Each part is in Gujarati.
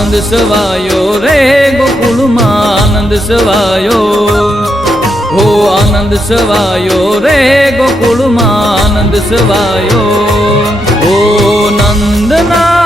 આનંદ સવાયો રે ગોકુળમાં આનંદ સવાયો. હો આનંદ સવાયો રે ગોકુળમાં આનંદ સવાયો. હો નંદના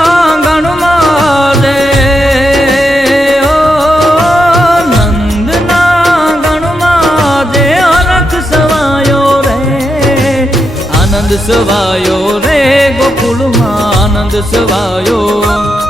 આનંદ સવાયો રે ગોકુળમાં આનંદ સવાયો.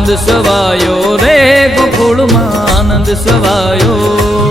આનંદ સવાયો રે ગોકુળમાં આનંદ સવાયો.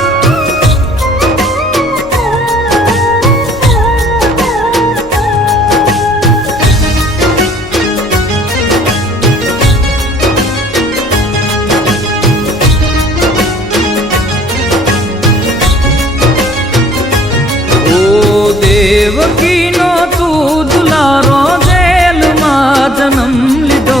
દેવકીનો તું દુલારો જેલમાં જન્મ લીધો.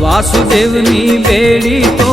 વાસુદેવની બેડી તો